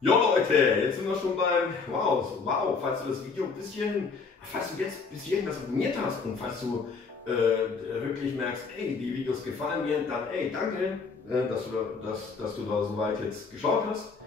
Jo Leute, jetzt sind wir schon beim Wow, wow, falls du das Video ein bisschen, falls du jetzt bis hierhin das abonniert hast und falls du äh, wirklich merkst, ey, die Videos gefallen mir, dann ey, danke, äh, dass, du, dass, dass du da so weit jetzt geschaut hast.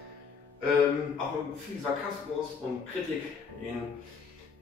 Ähm, auch viel Sarkasmus und Kritik, in,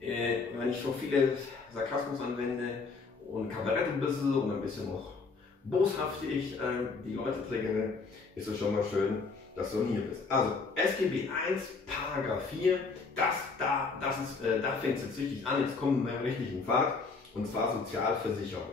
äh, wenn ich so viele Sarkasmus anwende und Kabarett ein bisschen und ein bisschen noch boshaftig äh, die Leute triggere, ist es schon mal schön, dass du hier bist. Also SGB 1, Paragraph 4, das, da, das ist, äh, da fängt es jetzt richtig an, jetzt kommen wir im richtigen Pfad, und zwar Sozialversicherung.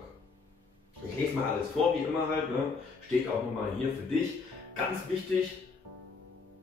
Ich lese mal alles vor, wie immer halt, ne? steht auch nochmal hier für dich. Ganz wichtig,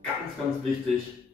ganz, ganz wichtig,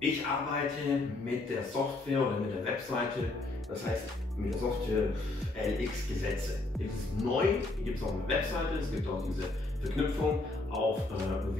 ich arbeite mit der Software oder mit der Webseite, das heißt der Software LX-Gesetze. Das ist neu, hier gibt es auch eine Webseite, es gibt auch diese Verknüpfung auf äh,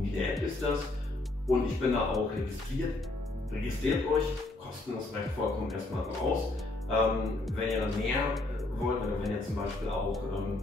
wie eine App ist das und ich bin da auch registriert. Registriert euch, kostenlos recht vollkommen erstmal raus. Ähm, wenn ihr mehr äh, wollt, wenn, wenn ihr zum Beispiel auch ähm,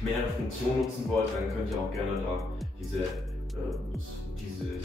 mehrere Funktionen nutzen wollt, dann könnt ihr auch gerne da diese, äh, diese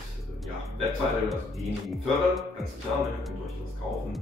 ja, Webseite oder diejenigen fördern, ganz klar, dann könnt ihr euch was kaufen.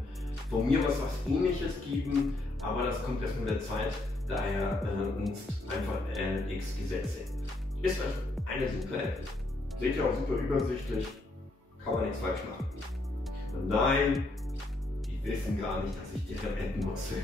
Von mir was was ähnliches geben, aber das kommt erst mit der Zeit, daher äh, uns einfach LX-Gesetze. Ist eine super App. Seht ihr auch super übersichtlich, kann man nichts falsch machen. Nein, die wissen gar nicht, dass ich deren App nutze.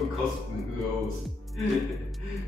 und kostenlos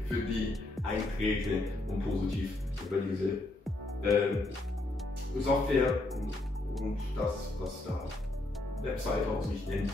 für die eintrete und positiv über diese äh, Software und, und das, was da Webseite auch sich nennt,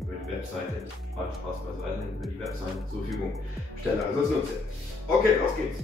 über die Webseite, Spaß, Spaß beiseite, über die Webseite zur Verfügung stelle. Also das nutze. Okay, los geht's.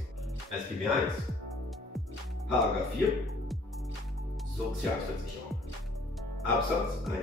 SGB 1. Paragraph 4. Sozialversicherung. Absatz 1.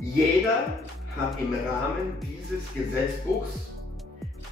Jeder hat im Rahmen dieses Gesetzbuchs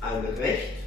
ein Recht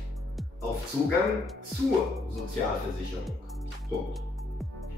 auf Zugang zur Sozialversicherung. Punkt.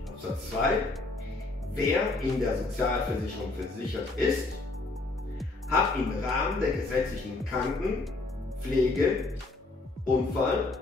Absatz 2. Wer in der Sozialversicherung versichert ist, hat im Rahmen der gesetzlichen Kranken-, Pflege-, Unfall-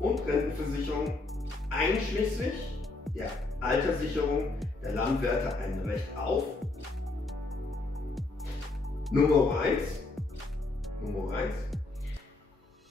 und Rentenversicherung einschließlich der Alterssicherung der Landwirte ein Recht auf Nummer 1, Nummer 1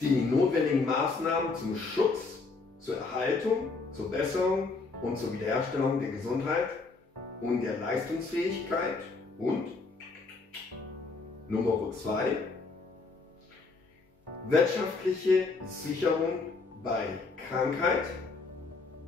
die notwendigen Maßnahmen zum Schutz, zur Erhaltung, zur Besserung und zur Wiederherstellung der Gesundheit und der Leistungsfähigkeit und Nummer 2. Wirtschaftliche Sicherung bei Krankheit,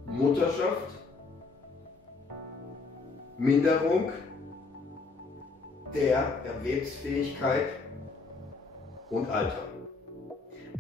Mutterschaft, Minderung der Erwerbsfähigkeit und Alter.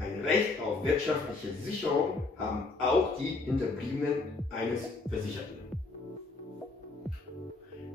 Ein Recht auf wirtschaftliche Sicherung haben auch die Hinterbliebenen eines Versicherten.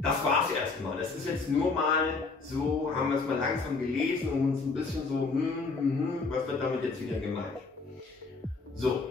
Das war es erstmal. Das ist jetzt nur mal so, haben wir es mal langsam gelesen und uns ein bisschen so, hm, hm, hm, was wird damit jetzt wieder gemeint? So,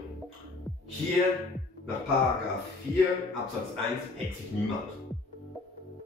hier nach Paragraph 4 Absatz 1 hängt sich niemand.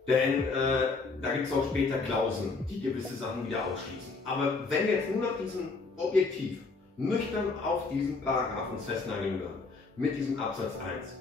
Denn äh, da gibt es auch später Klauseln, die gewisse Sachen wieder ausschließen. Aber wenn wir jetzt nur nach diesem Objektiv nüchtern auf diesen Paragraph uns festnageln würden, mit diesem Absatz 1,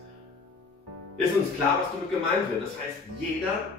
ist uns klar, was damit gemeint wird. Das heißt, jeder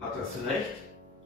hat das Recht,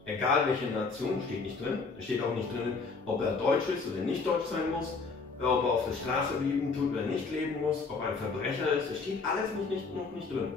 egal welche Nation, steht nicht drin, steht auch nicht drin, ob er deutsch ist oder nicht deutsch sein muss, ob er auf der Straße leben tut oder nicht leben muss, ob er ein Verbrecher ist, es steht alles nicht, nicht, noch nicht drin.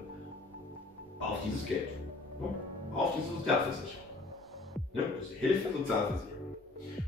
Auf dieses Geld, auf diese Sozialversicherung. Ja, diese Hilfe Sozialversicherung.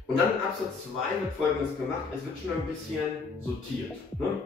Und dann in Absatz 2 wird folgendes gemacht, es wird schon ein bisschen sortiert. Ne?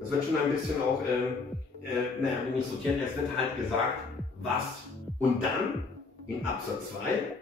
Es wird schon ein bisschen auch ähm, äh, naja, nicht sortiert, es wird halt gesagt, was. Und dann in Absatz 2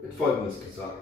wird Folgendes gesagt.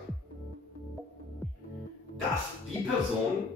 Dass die Person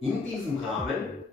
in diesem Rahmen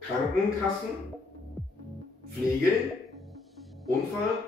Krankenkassen, Pflege, Unfall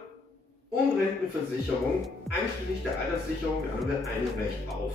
und Rentenversicherung einschließlich der Alterssicherung der andere ein Recht auf.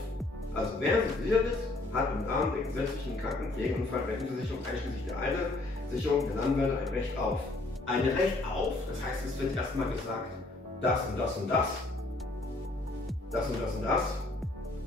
Also wer versichert ist, hat im Rahmen der gesetzlichen Krankenpflege- und Unfallrentenversicherung einschließlich der Alterssicherung der Landwirte ein Recht auf. Ein Recht auf, das heißt, es wird erstmal gesagt, das und das und das, das und das und das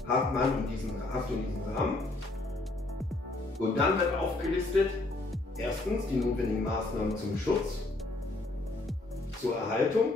hat man in diesem, hast du in diesem Rahmen. Und dann wird aufgelistet, erstens die notwendigen Maßnahmen zum Schutz, zur Erhaltung,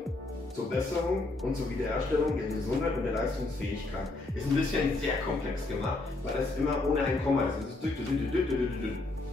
zur Besserung und zur Wiederherstellung der Gesundheit und der Leistungsfähigkeit. Ist ein bisschen sehr komplex gemacht, weil das immer ohne ein Komma ist.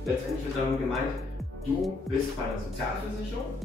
Letztendlich wird damit gemeint, du bist bei einer Sozialversicherung,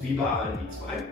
wie bei allen die zwei,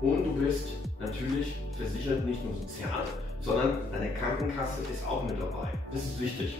und du bist natürlich versichert nicht nur sozial, sondern deine Krankenkasse ist auch mit dabei. Das ist wichtig.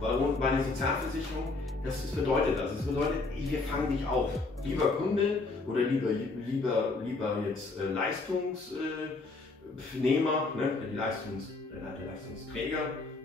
Weil bei einer Sozialversicherung, das bedeutet das. Das bedeutet, wir fangen dich auf. Lieber Kunde oder lieber, lieber, lieber jetzt äh, Leistungsnehmer, ne? die Leistungs, äh, der Leistungsträger,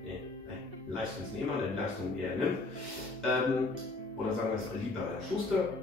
nee, Leistungsnehmer, der die eher nimmt. Ähm, oder sagen wir es lieber Schuster.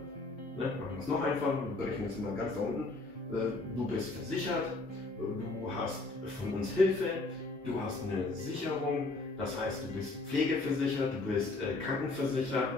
Ne? Machen wir es noch einfacher, wir berechnen es immer ganz da unten. Äh, du bist versichert, du hast von uns Hilfe, du hast eine Sicherung, das heißt, du bist pflegeversichert, du bist äh, krankenversichert.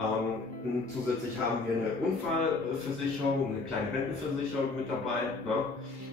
Ähm, zusätzlich haben wir eine Unfallversicherung, eine kleine Rentenversicherung mit dabei. Ne?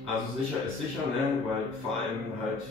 Also sicher ist sicher, ne? weil vor allem halt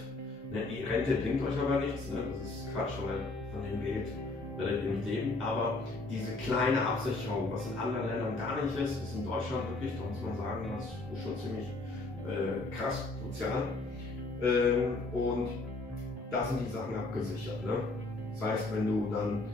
ne, die Rente bringt euch aber nichts. Ne? Das ist Quatsch, weil von dem Geld werdet ihr nicht leben. Aber diese kleine Absicherung, was in anderen Ländern gar nicht ist, ist in Deutschland wirklich, da muss man sagen, das ist schon ziemlich äh, krass sozial. Ähm, und da sind die Sachen abgesichert. Ne? Das heißt, wenn du dann,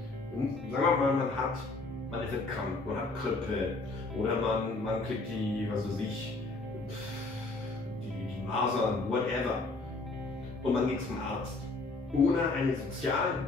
sagen wir mal, man hat, man ist krank, man hat Grippe oder man, man kriegt die, was weiß ich, die, die Masern, whatever, und man geht zum Arzt. Ohne eine Sozial,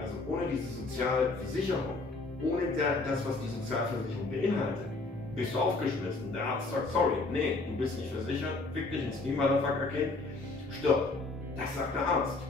also ohne diese Sozialversicherung, ohne der, das, was die Sozialversicherung beinhaltet, bist du aufgeschmissen. Der Arzt sagt, sorry, nee, du bist nicht versichert, wirklich ins Knie, Motherfucker, Kind, stirb. Das sagt der Arzt.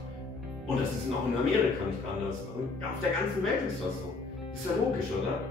Und das ist auch in Amerika nicht anders. Und auf der ganzen Welt ist das so. Ist ja logisch, oder?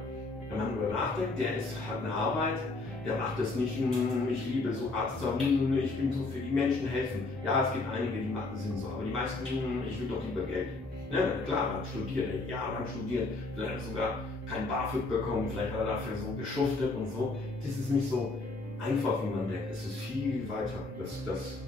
Wenn man darüber nachdenkt, der ist, hat eine Arbeit, der macht das nicht, hm, ich liebe so Arzt, hm, ich bin so für die Menschen helfen. Ja, es gibt einige, die machen sind so, aber die meisten, hm, ich will doch lieber Geld. Ne? Klar, hat studiert, jahrelang studiert, vielleicht sogar kein BAföG bekommen, vielleicht hat er dafür so geschuftet und so. Das ist nicht so einfach, wie man denkt. Es ist viel weiter, das, das,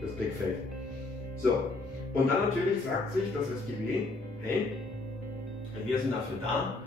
das Blickfeld. So, und dann natürlich sagt sich das SGB, hey, wir sind dafür da,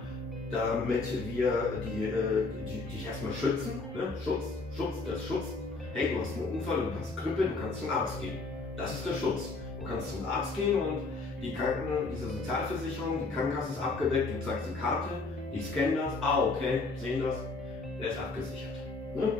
damit wir die, äh, die, dich erstmal schützen, ne? Schutz, Schutz, das Schutz. Hey, du hast einen Unfall, du hast Grippe, du kannst zum Arzt gehen. Das ist der Schutz. Du kannst zum Arzt gehen und die Kranken, diese Sozialversicherung, die Krankenkasse ist abgedeckt, du zeigst die Karte, die scannen das, ah okay, sehen das, der ist abgesichert. Ne?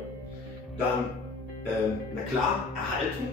Dann, ähm, na klar, Erhaltung,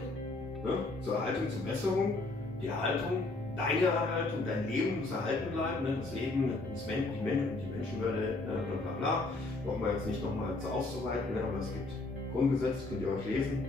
ne? zur Erhaltung, zur Besserung, die Erhaltung, deine Erhaltung, dein Leben muss erhalten bleiben, ne? das Leben, das Men die, Men die Menschenwürde, ne? bla bla bla. Brauchen wir jetzt nicht nochmal auszuweiten, ne? aber es gibt Grundgesetz, könnt ihr euch lesen.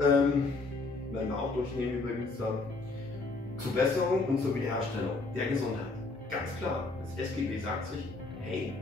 Ähm, werden wir auch durchnehmen übrigens dann. Zur Besserung und zur Wiederherstellung der Gesundheit. Ganz klar, das SGB sagt sich, hey,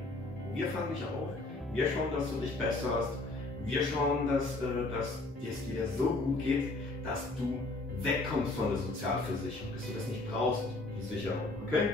wir fangen dich auf, wir schauen, dass du dich besserst, wir schauen, dass, äh, dass es dir so gut geht, dass du wegkommst von der Sozialversicherung, dass du das nicht brauchst, die Sicherung, okay?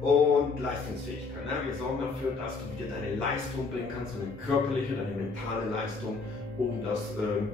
Und Leistungsfähigkeit. Ne? Wir sorgen dafür, dass du wieder deine Leistung bringen kannst, deine körperliche, deine mentale Leistung, um das, ähm,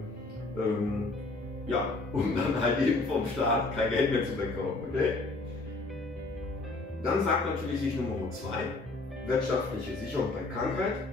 ähm, ja, um dann halt eben vom Staat kein Geld mehr zu bekommen, okay? Dann sagt natürlich sich Nummer zwei, wirtschaftliche Sicherung bei Krankheit.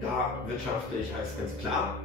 Da wirtschaftlich heißt ganz klar,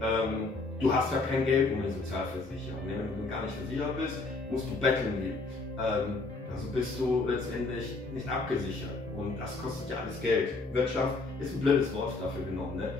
ähm, du hast ja kein Geld ohne Sozialversicherung. Wenn du gar nicht versichert bist, musst du betteln gehen. Ähm, also bist du letztendlich nicht abgesichert. Und das kostet ja alles Geld. Wirtschaft ist ein blödes Wort dafür genommen. Ne?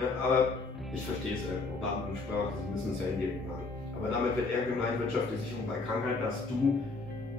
Ja, aber ich verstehe es irgendwo. Beamtensprache, sie müssen es ja hinlegen haben. Aber damit wird eher gemeint, wirtschaftliche Sicherung bei Krankheit, dass du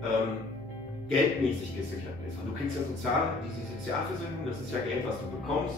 ähm, geldmäßig gesichert bist. Und du kriegst ja Sozial, diese Sozialversicherung, das ist ja Geld, was du bekommst.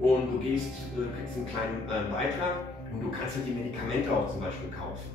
Und du gehst, du kriegst einen kleinen äh, Beitrag und du kannst ja die Medikamente auch zum Beispiel kaufen.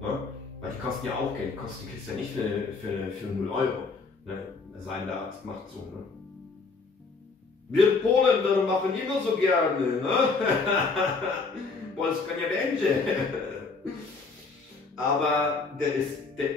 Ne? Weil die kosten ja auch Geld. Die, kosten, die kriegst du ja nicht für, für, für 0 Euro. Ne? Sein der Arzt macht so. Ne? Wir Polen machen immer so gerne. Ne? Polska nie będzie. Aber der ist, der,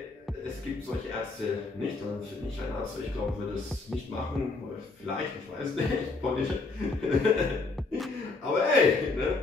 es gibt solche Ärzte nicht. Und für mich ein Arzt, ich glaube, würde es nicht machen. Vielleicht, ich weiß nicht. Aber ey, ne?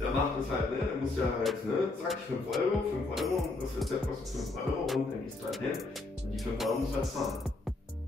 der macht es halt, ne? Der muss ja halt, ne, zack, 5 Euro, 5 Euro, und das der kostet 5 Euro und dann gehst du halt hin. Und die 5 Euro muss er zahlen.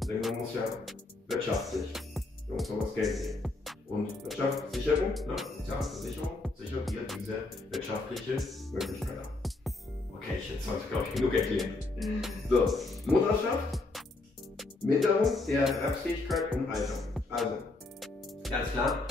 Irgendwann muss ja wirtschaftlich man was Geld nehmen. Und Wirtschaftssicherung, ne? Sozialversicherung, sichert dir diese wirtschaftliche Möglichkeit ab. Okay, ich jetzt heute, glaube ich, genug erklärt. So, Mutterschaft, Minderung der Erwerbsfähigkeit und Alter. Also, ganz klar,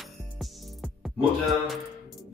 Mutter,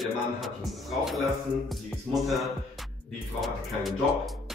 der Mann hat die Frau verlassen, sie ist Mutter, die Frau hatte keinen Job.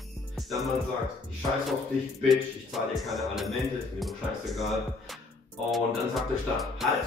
Der Mann sagt, ich scheiße auf dich, Bitch, ich zahle dir keine Alimente, ist mir doch scheißegal. Und dann sagt der Staat, halt,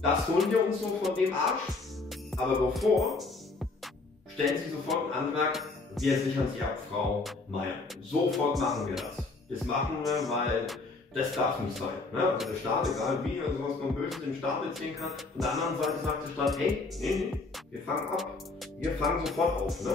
das holen wir uns so von dem Arsch, aber bevor, stellen Sie sofort einen Antrag, wir sichern Sie ab, Frau Meier. Sofort machen wir das. Das machen wir, weil das darf nicht sein. Ne? Also der Staat, egal wie, also was man Böses dem Staat erzählen kann. Von der anderen Seite sagt der Staat, hey, nee, nee, wir fangen ab. Wir fangen sofort auf. Ne?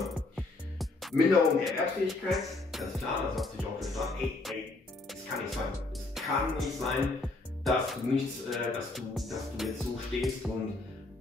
Minderung der Erwerbsfähigkeit, ganz klar, da sagt sich auch der Staat, hey, hey, das kann nicht sein. Es kann nicht sein, dass du nichts, äh, dass du, dass du jetzt so stehst und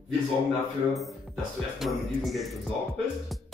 wir sorgen dafür, dass du erstmal mit diesem Geld versorgt bist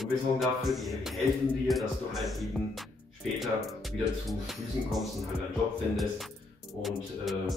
und wir sorgen dafür, die helfen dir, dass du halt eben später wieder zu Füßen kommst und halt einen Job findest und äh,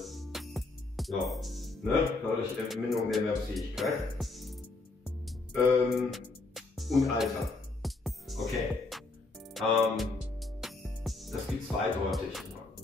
ja, ne, dadurch Erminderung der Erwerbsfähigkeit ähm, und Alter. Okay, ähm, das gibt zweideutig.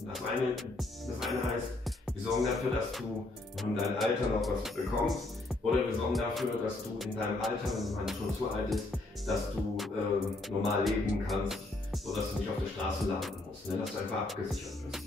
Das eine, das eine heißt, wir sorgen dafür, dass du in deinem Alter noch was bekommst. Oder wir sorgen dafür, dass du in deinem Alter, wenn man schon zu alt ist, dass du äh, normal leben kannst, sodass du nicht auf der Straße landen musst, ne? dass du einfach abgesichert bist.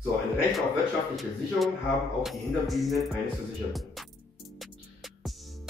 So, ein Recht auf wirtschaftliche Sicherung haben auch die Hinterbliebenen eines Versicherten.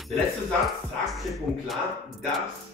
Der letzte Satz sagt klipp und klar, dass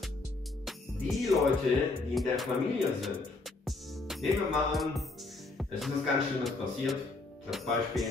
die Leute, die in der Familie sind, nehmen wir mal an, es ist was ganz Schlimmes passiert. Als Beispiel,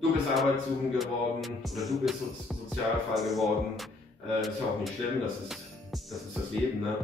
du bist arbeitssuchend geworden oder du bist so Sozialfall geworden. Äh, ist ja auch nicht schlimm, das ist das, ist das Leben. Ne?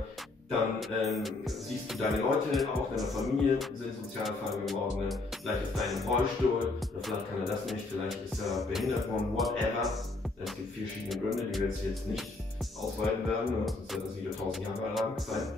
Dann ähm, siehst du deine Leute, auch deine Familie sind Sozialfall geworden. Ne? Vielleicht ist dein im Rollstuhl oder vielleicht kann er das nicht, vielleicht ist er behindert worden, whatever. Es gibt verschiedene Gründe, die wir jetzt nicht ausweiten werden, ne? sonst wird das wieder tausend Jahre lang sein.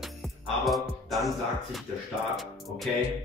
Aber dann sagt sich der Staat, okay,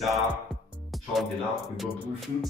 da schauen wir nach, überprüfen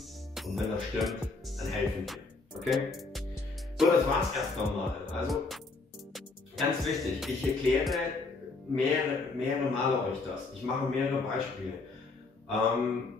und wenn das stimmt, dann helfen wir. Okay? So, das war's erst einmal. Also, ganz wichtig, ich erkläre mehrere, mehrere Male euch das. Ich mache mehrere Beispiele. Ähm,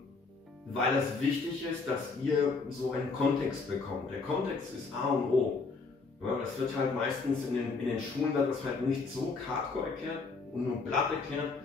weil es wichtig ist, dass ihr so einen Kontext bekommt. Der Kontext ist A und O. Ja, das wird halt meistens in den, in den Schulen das halt nicht so hardcore erklärt und nur blatt erklärt,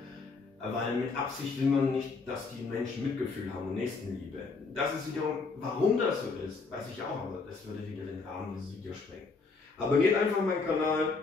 weil mit Absicht will man nicht, dass die Menschen Mitgefühl haben und Nächstenliebe. Das ist wiederum, warum das so ist, weiß ich auch, aber das würde wieder den Rahmen dieses Videos sprengen. Abonniert einfach meinen Kanal,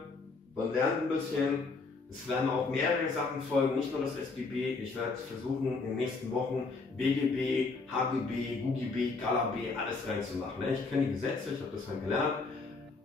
man lernt ein bisschen. Es werden auch mehrere Sachen folgen, nicht nur das SGB. Ich werde versuchen, in den nächsten Wochen BGB, HGB, GUGIB, GALAB, alles reinzumachen. Ich kenne die Gesetze, ich habe das halt gelernt.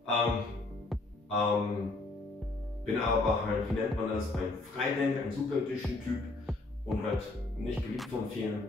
Ähm, ähm, bin aber halt, wie nennt man das, ein Freidenker, ein Super Edition-Typ und halt nicht geliebt von vielen,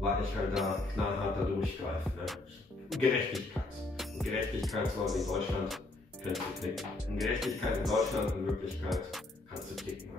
weil ich halt da knallhart da durchgreife. Ne? Gerechtigkeit. Und Gerechtigkeit zwar in Deutschland kannst du knicken. In Gerechtigkeit in Deutschland in Wirklichkeit kannst du kicken. Ne?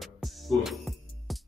Gut.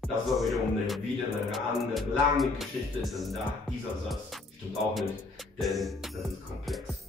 Das war wiederum eine, wieder eine andere lange Geschichte, denn da dieser Satz stimmt auch nicht, denn das ist komplex.